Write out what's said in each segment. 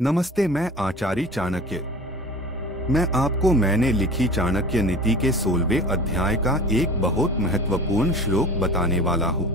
नमस्ते, मैं आचार्य चाणक्य। मैं आपको मैंने लिखी चाणक्य नीति के सोलवे अध्याय का एक बहुत महत्वपूर्ण श्लोक बताने वाला हूँ।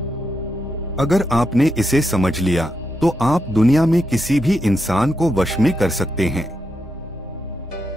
अगर आपने इसे समझ लिया तो आप दुनिया में किसी भी इंसान को वश में कर सकते हैं।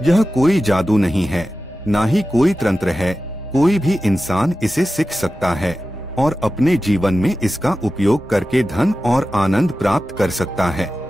यह कोई जादू नहीं है, ना ही कोई तंत्र है, कोई भी इंसान इसे सीख सकता है, और अपने जीवन में इसका उपयोग करके धन और आनंद प्राप्त कर सकता है।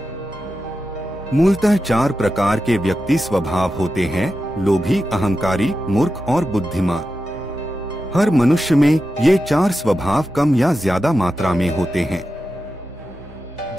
मूलतः चार प्रकार के व्यक्ति स्वभाव होते हैं, लोभी, अहंकारी, मूर्ख और बुद्धिमान। हर मनुष्य में ये चार स्वभाव कम या ज़्यादा मात्रा में होते हैं।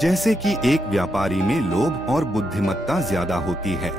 जैसे कि एक व्यापारी में लोभ और बुद्धिमत्ता ज़्यादा होती है।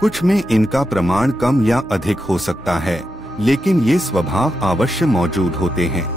कुछ में इनका प्रमाण कम या अधिक हो सकता है, लेकिन ये स्वभाव अवश्य मौजूद होते हैं।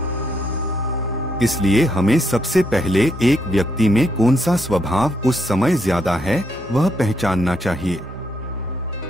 इसलिए हमें सबसे पहले एक व्यक्ति में कौन सा स्वभाव उस समय ज़्यादा है, वह पहचानना चाहिए।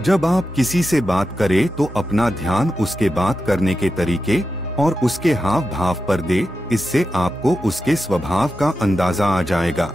जब आप किसी से बात करें तो अपना ध्यान उसके बात करने के तरीके और उसके हाव भाव पर दे, इससे आपको उसके स्वभाव का अंदाज़ा आ जाएगा।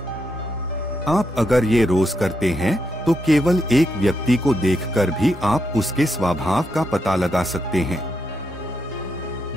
आप अगर ये रोज करते हैं तो केवल एक व्यक्ति को देखकर भी आप उसके स्वभाव का पता लगा सकते हैं।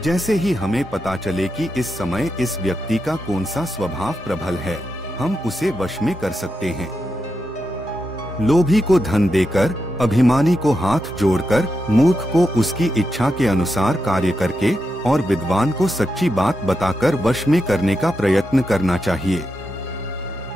जैसे ही हमें पता चले कि इस समय इस व्यक्ति का कौन सा स्वभाव प्रबल है, हम उसे वश में कर सकते हैं। लोभी को धन देकर, अभिमानी को हाथ जोड़कर, मूर्ख को उसकी इच्छा के अनुसार कार्य करके, और विद्वान को सच्ची बात बताकर वश में करने का प्रयत्न करना चाहिए।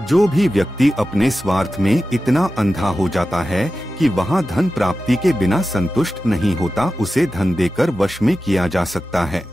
जो भी व्यक्ति अपने स्वार्थ में इतना अंधा हो जाता है कि वहाँ धन प्राप्ति के बिना संतुष्ट नहीं होता, उसे धन देकर वश में किया जा सकता है।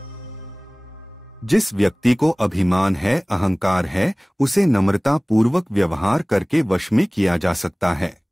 जिस व्यक्ति को अभिमान है, अहंकार है, उसे नम्रता पूर्वक व्यवहार करके वश में किया जा सकता है।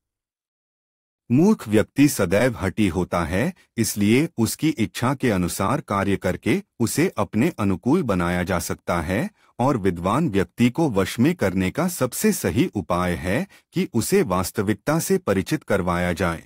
मूर्ख व्यक्ति सदैव हटी होता है, इसलिए उसकी इच्छा के अनुसार कार्य करके उसे अपने अनुकूल बनाया जा सकता है, और विद्वान व्यक्ति को वश में करने का सबसे सही उपाय है कि उसे वास्तविकता से परिचित करवाया जाए।